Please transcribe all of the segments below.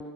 Yeni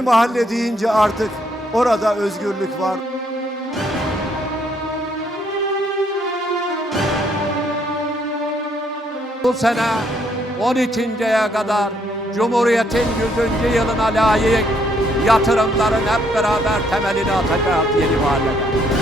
mahalle deyince artık orada özgürlük var. Bu sene 12.ye kadar Cumhuriyet'in 100. yılına layık yatırımların hep beraber temelini atacağız yeni mahallede.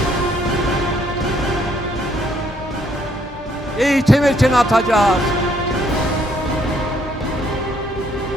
Eğitim için atacağız.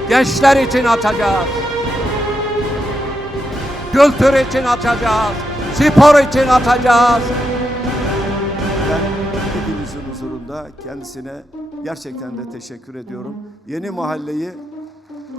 Gençler için atacağız. Kültür için atacağız. Spor için atacağız. Ben hepinizin huzurunda kendisine gerçekten de teşekkür ediyorum. Yeni mahalleyi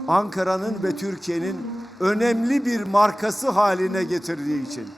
Ankara'nın ve Türkiye'nin önemli bir markası haline getirdiği için.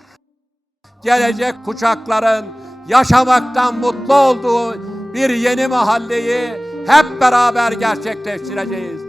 gelecek kuşakların yaşamaktan mutlu olduğu bir yeni mahalleyi hep beraber gerçekleştireceğiz.